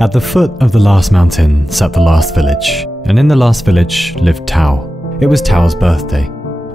At the foot of the last mountain sat the last village, and in the last village lived Tao. It was Tao's birthday.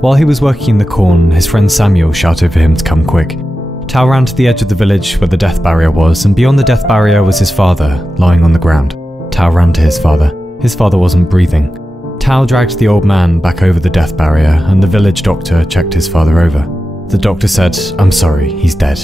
While he was working in the corn, his friend Samuel shouted for him to come quick. Tao ran to the edge of the village where the death barrier was, and beyond the death barrier was his father, lying on the ground. Tao ran to his father. His father wasn't breathing. Tao dragged the old man back over the death barrier, and the village doctor checked his father over. The doctor said, I'm sorry, he's dead.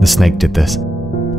The snake did this.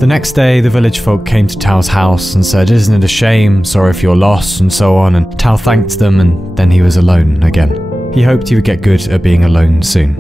The next day, the village folk came to Tao's house and said, Isn't it a shame? Sorry for your loss, and so on. And Tao thanked them, and then he was alone again. He hoped he would get good at being alone soon.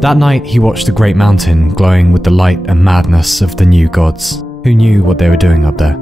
That night, he watched the great mountain glowing with the light and madness of the new gods, who knew what they were doing up there.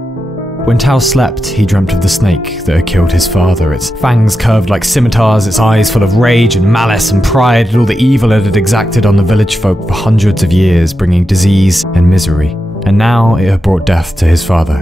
When Tao slept, he dreamt of the snake that had killed his father, its fangs curved like scimitars, its eyes full of rage and malice and pride, and all the evil it had exacted on the village folk for hundreds of years, bringing disease and misery and now it had brought death to his father.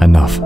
Enough.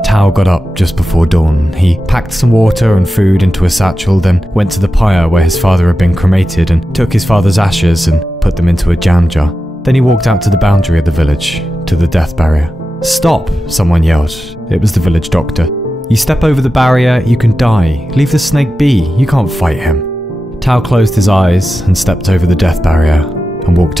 Tao got up just before dawn. He packed some water and food into a satchel, then went to the pyre where his father had been cremated and took his father's ashes and put them into a jam jar. Then he walked out to the boundary of the village, to the death barrier. Stop! Someone yelled. It was the village doctor. You step over the barrier, you can die. Leave the snake be, you can't fight him. Tao closed his eyes and stepped over the death barrier and walked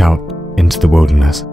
out into the wilderness.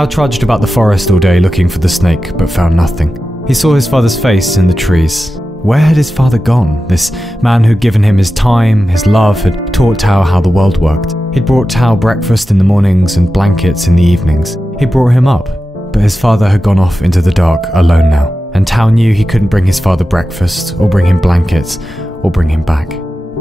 Tao trudged about the forest all day looking for the snake, but found nothing. He saw his father's face in the trees. Where had his father gone? This man who'd given him his time, his love, had taught Tao how the world worked. He'd brought Tao breakfast in the mornings and blankets in the evenings. He brought him up, but his father had gone off into the dark alone now, and Tao knew he couldn't bring his father breakfast, or bring him blankets, or bring him back.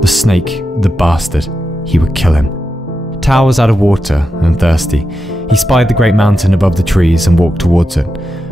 The snake, the bastard, he would kill him. Tao was out of water and thirsty. He spied the great mountain above the trees and walked towards it.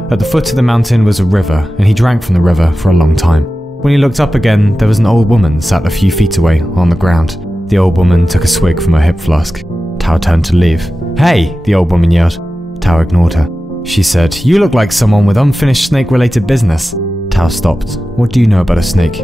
At the foot of the mountain was a river, and he drank from the river for a long time. When he looked up again, there was an old woman sat a few feet away on the ground. The old woman took a swig from her hip flask. Tao turned to leave. Hey! the old woman yelled. Tao ignored her. She said, You look like someone with unfinished snake related business. Tao stopped. What do you know about a snake?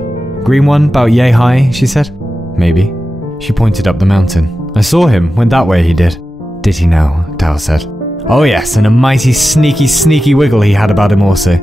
Green one, about yay high, she said. Maybe. She pointed up the mountain. I saw him, went that way he did. Did he now? Tao said. Oh yes, and a mighty sneaky sneaky wiggle he had about him also.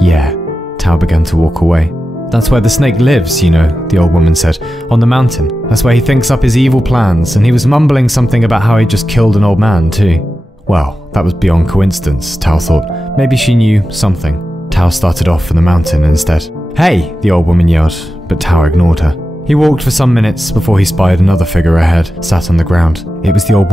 Yeah. Tao began to walk away. That's where the snake lives, you know, the old woman said. On the mountain. That's where he thinks up his evil plans, and he was mumbling something about how he just killed an old man, too. Well, that was beyond coincidence, Tao thought. Maybe she knew something. Tao started off for the mountain instead. Hey, the old woman yelled, but Tao ignored her. He walked for some minutes before he spied another figure ahead, sat on the ground. It was the old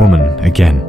woman, again.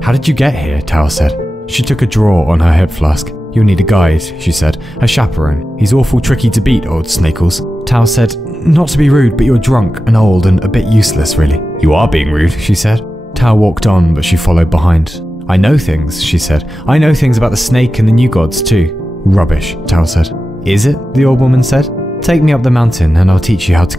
How did you get here? Tao said. She took a drawer on her hip flask. You'll need a guide, she said. A chaperone. He's awful tricky to beat, old Snakels. Tao said, Not to be rude, but you're drunk and old and a bit useless, really. You are being rude, she said. Tao walked on, but she followed behind. I know things, she said. I know things about the snake and the new gods, too. Rubbish, Tao said. Is it? The old woman said. Take me up the mountain and I'll teach you how to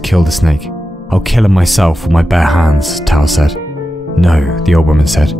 kill the snake. I'll kill him myself with my bare hands, Tao said. No, the old woman said.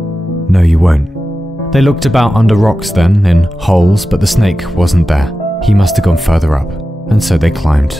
No, you won't. They looked about under rocks then, in holes, but the snake wasn't there. He must have gone further up, and so they climbed.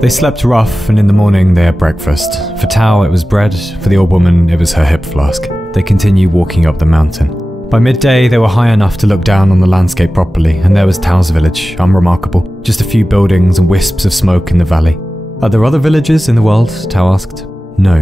They slept rough, and in the morning they had breakfast. For Tao, it was bread, for the old woman, it was her hip flask. They continued walking up the mountain. By midday, they were high enough to look down on the landscape properly, and there was Tao's village, unremarkable. Just a few buildings and wisps of smoke in the valley. Are there other villages in the world? Tao asked. No.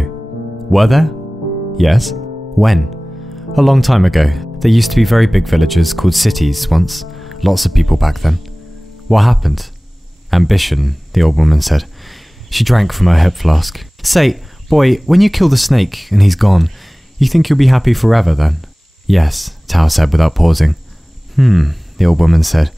Were there? Yes. When? A long time ago. There used to be very big villages called cities once. Lots of people back then. What happened? Ambition, the old woman said. She drank from her hip flask. Say, boy, when you kill the snake and he's gone, you think you'll be happy forever then? Yes, Tao said without pausing. Hmm, the old woman said.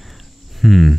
Hmm.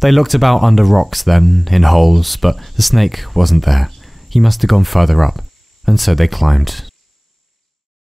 They looked about under rocks then, in holes, but the snake wasn't there. He must have gone further up, and so they climbed.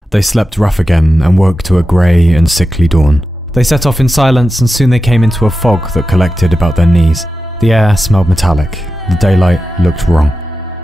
They slept rough again and woke to a grey and sickly dawn. They set off in silence and soon they came into a fog that collected about their knees. The air smelled metallic. The daylight looked wrong.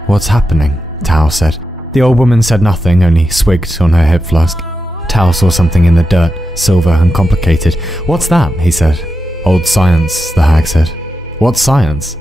What's happening? Tao said. The old woman said nothing, only swigged on her hip flask. Tao saw something in the dirt, silver and complicated. What's that? he said. Old science, the hag said. What science?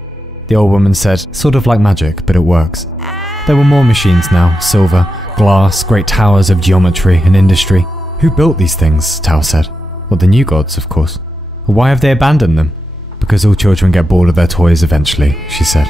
The old woman said, sort of like magic, but it works. There were more machines now silver, glass, great towers of geometry and industry. Who built these things? Tao said. Well, the new gods, of course. Why have they abandoned them? Because all children get bored of their toys eventually, she said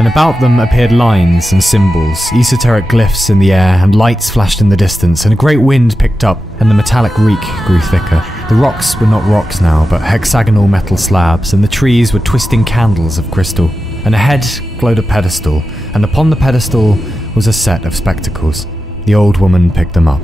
and about them appeared lines and symbols, esoteric glyphs in the air, and lights flashed in the distance, and a great wind picked up, and the metallic reek grew thicker. The rocks were not rocks now, but hexagonal metal slabs, and the trees were twisting candles of crystal. And ahead glowed a pedestal, and upon the pedestal was a set of spectacles. The old woman picked them up.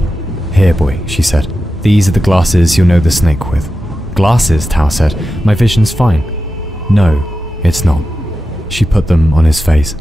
Here, boy, she said. These are the glasses you'll know the snake with. Glasses, Tao said. My vision's fine. No, it's not. She put them on his face.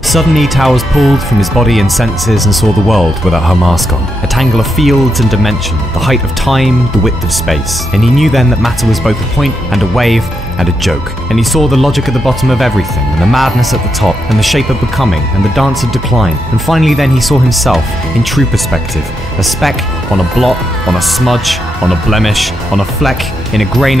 Suddenly, Tao was pulled from his body and senses and saw the world without her mask on. A tangle of fields and dimension, the height of time, the width of space. And he knew then that matter was both a point and a wave and a joke. And he saw the logic at the bottom of everything, and the madness at the top, and the shape of becoming, and the dance of decline. And finally, then he saw himself in true perspective a speck on a blot, on a smudge, on a blemish, on a fleck, in a grain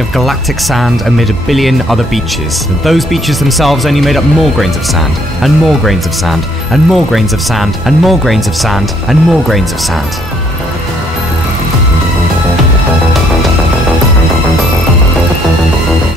of galactic sand amid a billion other beaches. And those beaches themselves only made up more grains of sand, and more grains of sand, and more grains of sand, and more grains of sand, and more grains of sand.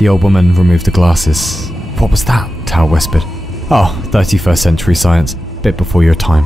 The old woman removed the glasses. What was that? Tao whispered. Oh, 31st century science. Bit before your time.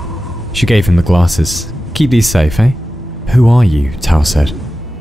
She gave him the glasses. Keep these safe, eh? Who are you? Tao said.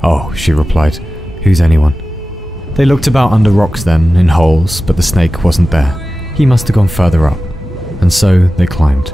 Oh, she replied. Who's anyone? They looked about under rocks then, in holes, but the snake wasn't there. He must have gone further up. And so they climbed.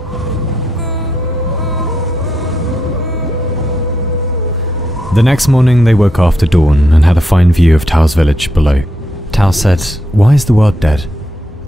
The next morning they woke after dawn and had a fine view of Tao's village below. Tao said, Why is the world dead?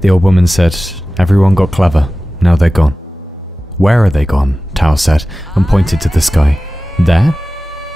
The old woman said, Everyone got clever. Now they're gone. Where are they gone? Tao said, and pointed to the sky. There?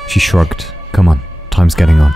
She shrugged. Come on, time's getting on.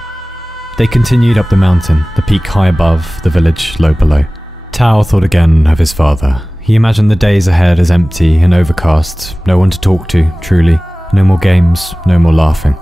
They continued up the mountain, the peak high above, the village low below. Tao thought again of his father. He imagined the days ahead as empty and overcast, no one to talk to, truly, no more games, no more laughing.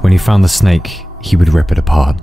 When he found the snake, he would rip it apart.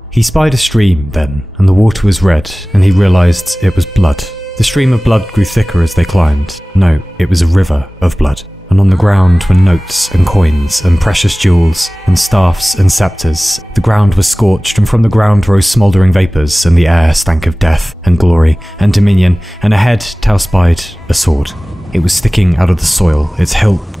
He spied a stream then, and the water was red, and he realized it was blood. The stream of blood grew thicker as they climbed. No, it was a river of blood. And on the ground were notes and coins and precious jewels and staffs and scepters. The ground was scorched, and from the ground rose smouldering vapors, and the air stank of death and glory and dominion. And ahead, Tao spied a sword. It was sticking out of the soil, its hilt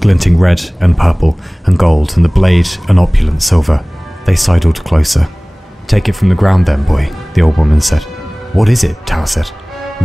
glinting red and purple and gold, and the blade an opulent silver. They sidled closer. Take it from the ground then, boy, the old woman said. What is it? Tao said.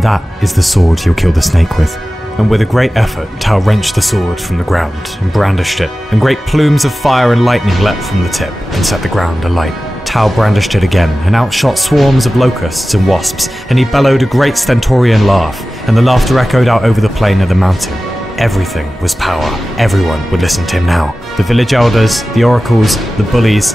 That is the sword you'll kill the snake with. And with a great effort, Tao wrenched the sword from the ground and brandished it, and great plumes of fire and lightning leapt from the tip and set the ground alight. Tao brandished it again and outshot swarms of locusts and wasps, and he bellowed a great stentorian laugh, and the laughter echoed out over the plain of the mountain. Everything was power. Everyone would listen to him now. The village elders, the oracles, the bullies,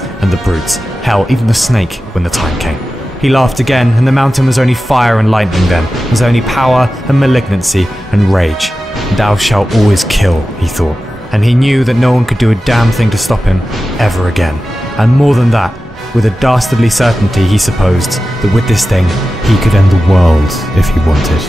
and the brutes. Hell, even the snake when the time came. He laughed again, and the mountain was only fire and lightning then, was only power and malignancy and rage. Thou shalt always kill, he thought. And he knew that no one could do a damn thing to stop him, ever again. And more than that, with a dastardly certainty, he supposed that with this thing, he could end the world if he wanted.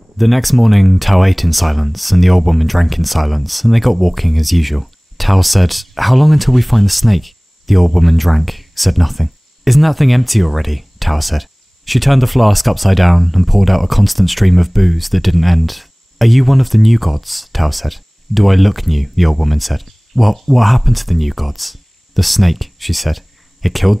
The next morning, Tao ate in silence, and the old woman drank in silence, and they got walking as usual. Tao said, How long until we find the snake? The old woman drank, said nothing. Isn't that thing empty already? Tao said. She turned the flask upside down and poured out a constant stream of booze that didn't end. Are you one of the new gods? Tao said. Do I look new? The old woman said. Well, what happened to the new gods? The snake, she said. It killed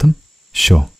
them? Sure.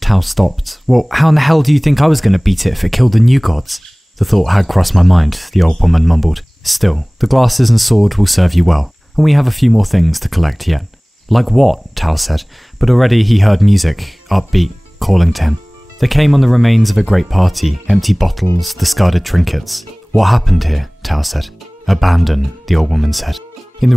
Tao stopped. Well, how in the hell do you think I was going to beat it if it killed the new gods? The thought had crossed my mind, the old woman mumbled. Still, the glasses and sword will serve you well, and we have a few more things to collect yet. Like what? Tao said, but already he heard music, upbeat, calling to him. They came on the remains of a great party, empty bottles, discarded trinkets. What happened here? Tao said. Abandon, the old woman said. In the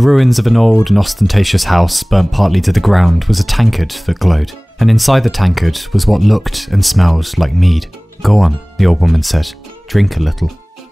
ruins of an old and ostentatious house, burnt partly to the ground, was a tankard that glowed, and inside the tankard was what looked and smelled like mead. Go on, the old woman said. Drink a little.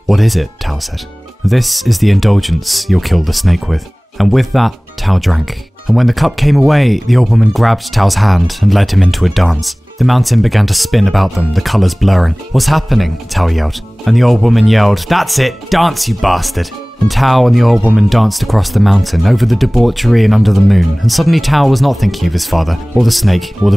What is it? Tao said. This is the indulgence you'll kill the snake with. And with that, Tao drank. And when the cup came away, the old woman grabbed Tao's hand and led him into a dance. The mountain began to spin about them, the colours blurring. What's happening? Tao yelled. And the old woman yelled, That's it! Dance, you bastard! And Tao and the old woman danced across the mountain, over the debauchery and under the moon, and suddenly Tao was not thinking of his father, or the snake, or the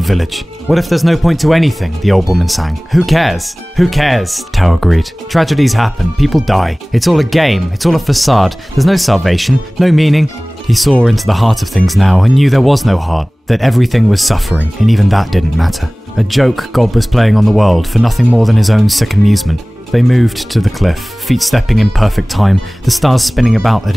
village. What if there's no point to anything? The old woman sang. Who cares? Who cares? Tao agreed. Tragedies happen, people die. It's all a game, it's all a facade. There's no salvation, no meaning. He saw into the heart of things now and knew there was no heart, that everything was suffering, and even that didn't matter. A joke God was playing on the world for nothing more than his own sick amusement. They moved to the cliff, feet stepping in perfect time, the stars spinning about at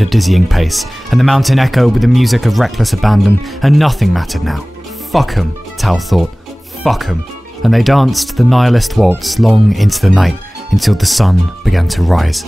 a dizzying pace, and the mountain echoed with the music of reckless abandon, and nothing mattered now. Fuck 'em, Tao thought. Fuck 'em. And they danced the nihilist waltz long into the night until the sun began to rise.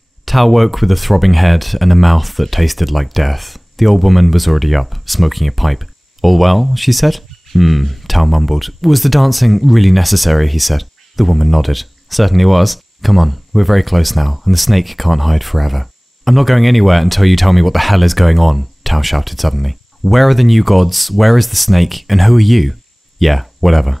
Tao woke with a throbbing head and a mouth that tasted like death. The old woman was already up, smoking a pipe. All well? she said. Hmm, Tao mumbled. Was the dancing really necessary? he said. The woman nodded. Certainly was. Come on, we're very close now, and the snake can't hide forever. I'm not going anywhere until you tell me what the hell is going on, Tao shouted suddenly. Where are the new gods? Where is the snake? And who are you? Yeah, whatever.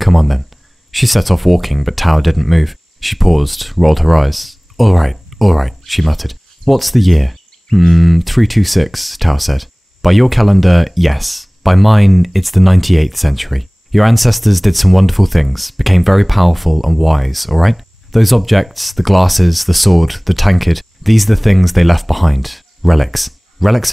Come on then. She set off walking, but Tao didn't move. She paused, rolled her eyes. All right, all right, she muttered. What's the year? Hmm, 326, Tao said. By your calendar, yes. By mine, it's the 98th century. Your ancestors did some wonderful things, became very powerful and wise, alright? Those objects, the glasses, the sword, the tankard, these are the things they left behind. Relics. Relics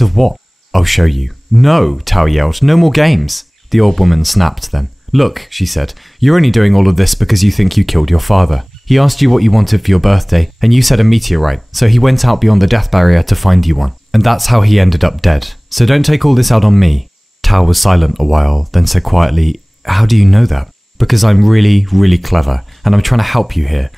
of what? I'll show you. No, Tao yelled, no more games. The old woman snapped then. Look, she said, you're only doing all of this because you think you killed your father. He asked you what you wanted for your birthday, and you said a meteorite, so he went out beyond the death barrier to find you one. And that's how he ended up dead. So don't take all this out on me. Tao was silent a while, then said quietly, How do you know that? Because I'm really, really clever, and I'm trying to help you here,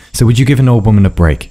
so would you give an old woman a break?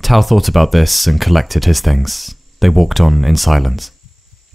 Tao thought about this and collected his things. They walked on in silence.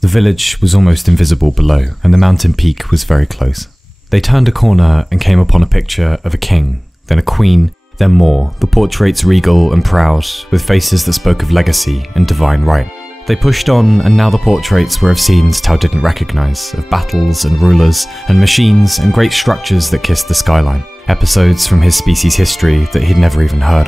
The village was almost invisible below, and the mountain peak was very close. They turned a corner and came upon a picture of a king, then a queen, then more, the portraits regal and proud, with faces that spoke of legacy and divine right. They pushed on, and now the portraits were of scenes Tao didn't recognize, of battles and rulers, and machines and great structures that kissed the skyline. Episodes from his species' history that he'd never even heard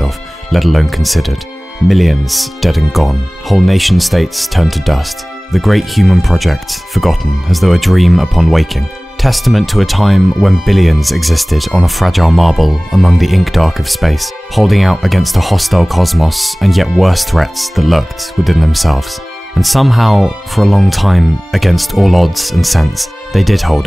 of, let alone considered. Millions dead and gone, whole nation states turned to dust. The great human project forgotten as though a dream upon waking testament to a time when billions existed on a fragile marble among the ink dark of space, holding out against a hostile cosmos and yet worse threats that lurked within themselves. And somehow, for a long time, against all odds and sense, they did hold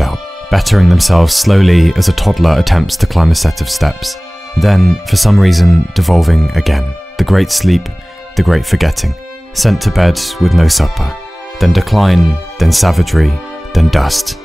out, bettering themselves slowly as a toddler attempts to climb a set of steps. Then, for some reason, devolving again. The great sleep, the great forgetting. Sent to bed with no supper. Then decline, then savagery, then dust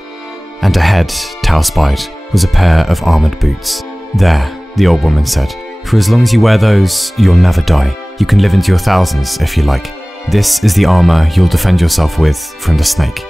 and ahead, Tao spied, was a pair of armoured boots. There, the old woman said, for as long as you wear those, you'll never die. You can live into your thousands if you like. This is the armour you'll defend yourself with from the snake.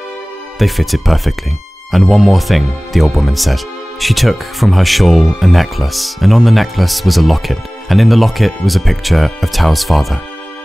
They fitted perfectly. And one more thing, the old woman said. She took from her shawl a necklace, and on the necklace was a locket, and in the locket was a picture of Tao's father.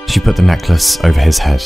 She put the necklace over his head.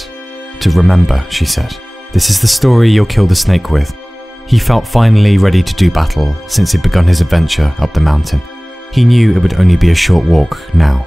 To remember, she said. This is the story you'll kill the snake with, he felt finally ready to do battle since he'd begun his adventure up the mountain. He knew it would only be a short walk now.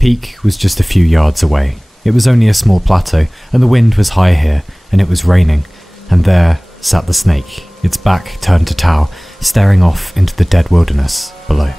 Peak was just a few yards away. It was only a small plateau, and the wind was high here, and it was raining. And there sat the snake, its back turned to Tao, staring off into the dead wilderness below.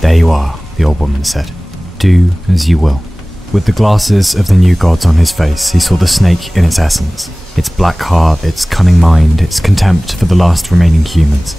There you are, the old woman said. Do as you will. With the glasses of the new gods on his face, he saw the snake in its essence its black heart, its cunning mind, its contempt for the last remaining humans.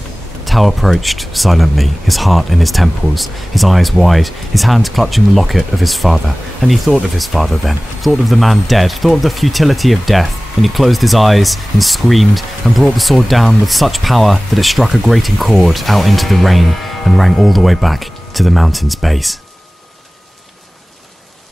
Tao approached silently, his heart in his temples, his eyes wide, his hand clutching the locket of his father. And he thought of his father then, thought of the man dead, thought of the futility of death, and he closed his eyes and screamed and brought the sword down with such power that it struck a grating chord out into the rain and rang all the way back to the mountain's base.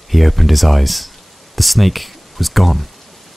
He opened his eyes. The snake was gone.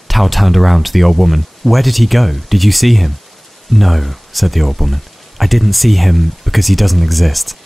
Tao turned around to the old woman. Where did he go? Did you see him? No, said the old woman. I didn't see him because he doesn't exist.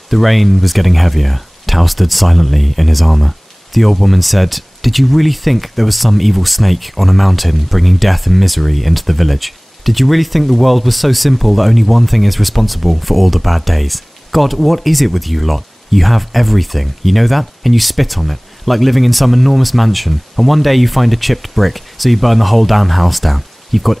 The rain was getting heavier. Tao stood silently in his armor. The old woman said, Did you really think there was some evil snake on a mountain bringing death and misery into the village? Did you really think the world was so simple that only one thing is responsible for all the bad days? God, what is it with you lot? You have everything, you know that? And you spit on it, like living in some enormous mansion, and one day you find a chipped brick, so you burn the whole damn house down. You've got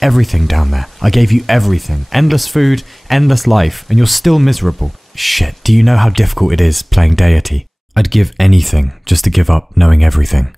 everything down there. I gave you everything. Endless food, endless life, and you're still miserable. Shit, do you know how difficult it is playing deity? I'd give anything just to give up knowing everything.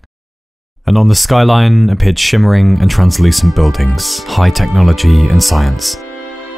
And on the skyline appeared shimmering and translucent buildings, high technology and science.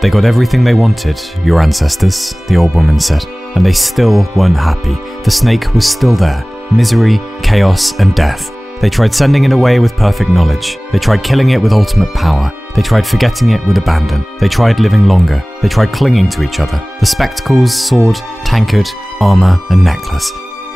They got everything they wanted, your ancestors, the old woman said, and they still weren't happy. The snake was still there misery, chaos, and death. They tried sending it away with perfect knowledge. They tried killing it with ultimate power. They tried forgetting it with abandon. They tried living longer. They tried clinging to each other. The spectacles, sword, tankard, armour, and necklace.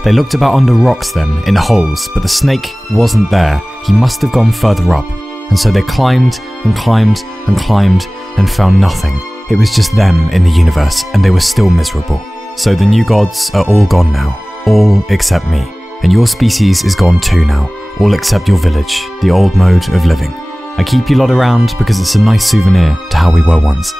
They looked about under rocks then, in holes, but the snake wasn't there. He must have gone further up. And so they climbed and climbed and climbed and found nothing. It was just them in the universe, and they were still miserable. So the new gods are all gone now. All except me. And your species is gone too now. All except your village, the old mode of living. I keep you lot around because it's a nice souvenir to how we were once.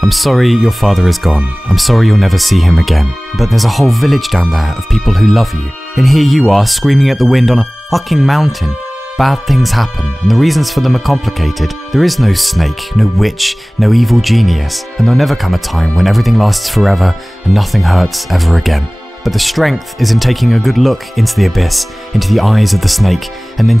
I'm sorry your father is gone. I'm sorry you'll never see him again. But there's a whole village down there of people who love you. And here you are screaming at the wind on a fucking mountain. Bad things happen, and the reasons for them are complicated. There is no snake, no witch, no evil genius, and there'll never come a time when everything lasts forever and nothing hurts ever again. But the strength is in taking a good look into the abyss, into the eyes of the snake, and then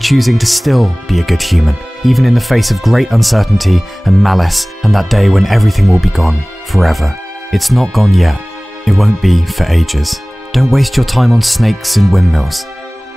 choosing to still be a good human, even in the face of great uncertainty and malice, and that day when everything will be gone forever. It's not gone yet. It won't be for ages. Don't waste your time on snakes and windmills.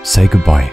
Say goodbye.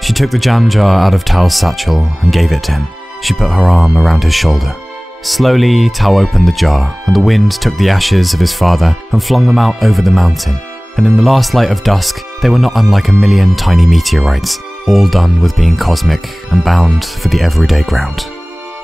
She took the jam jar out of Tao's satchel and gave it to him. She put her arm around his shoulder. Slowly, Tao opened the jar, and the wind took the ashes of his father and flung them out over the mountain. And in the last light of dusk, they were not unlike a million tiny meteorites, all done with being cosmic and bound for the everyday ground.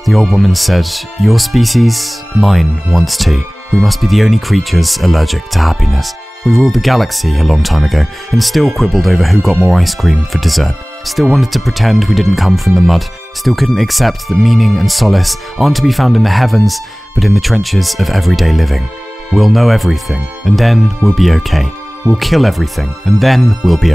The old woman said, Your species, mine wants too. We must be the only creatures allergic to happiness. We ruled the galaxy a long time ago and still quibbled over who got more ice cream for dessert. Still wanted to pretend we didn't come from the mud. Still couldn't accept that meaning and solace aren't to be found in the heavens, but in the trenches of everyday living. We'll know everything, and then we'll be okay. We'll kill everything, and then we'll be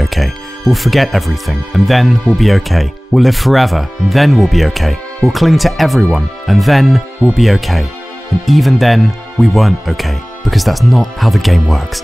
okay. We'll forget everything, and then we'll be okay. We'll live forever, and then we'll be okay. We'll cling to everyone, and then we'll be okay. And even then, we weren't okay, because that's not how the game works.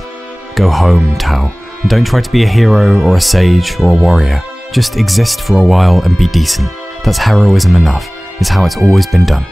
Go home, Tao. Don't try to be a hero or a sage or a warrior. Just exist for a while and be decent. That's heroism enough. It's how it's always been done.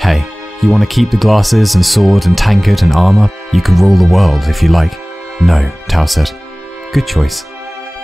Hey, you want to keep the glasses and sword and tankard and armor? You can rule the world if you like. No, Tao said. Good choice.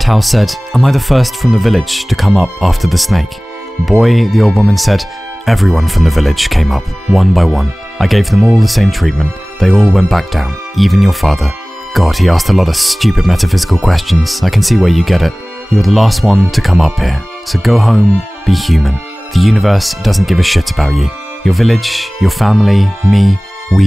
Tao said, Am I the first from the village to come up after the snake? Boy, the old woman said, Everyone from the village came up, one by one. I gave them all the same treatment. They all went back down, even your father. God, he asked a lot of stupid metaphysical questions. I can see where you get it. You're the last one to come up here. So go home, be human. The universe doesn't give a shit about you. Your village, your family, me, we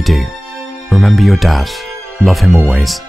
do. Remember your dad. Love him always.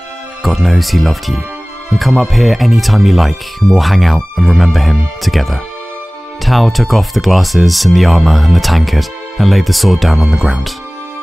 God knows he loved you. And come up here anytime you like, and we'll hang out and remember him together. Tao took off the glasses and the armour and the tankard and laid the sword down on the ground.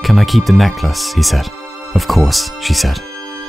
Can I keep the necklace? he said. Of course, she said.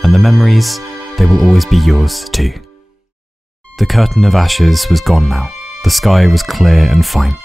And the memories, they will always be yours too. The curtain of ashes was gone now. The sky was clear and fine.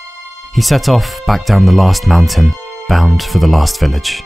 He set off back down the last mountain, bound for the last village.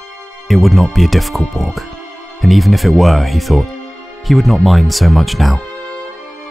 It would not be a difficult walk. And even if it were, he thought, he would not mind so much now.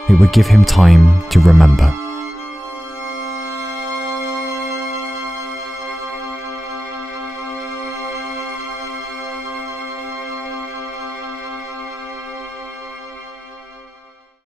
It would give him time to remember.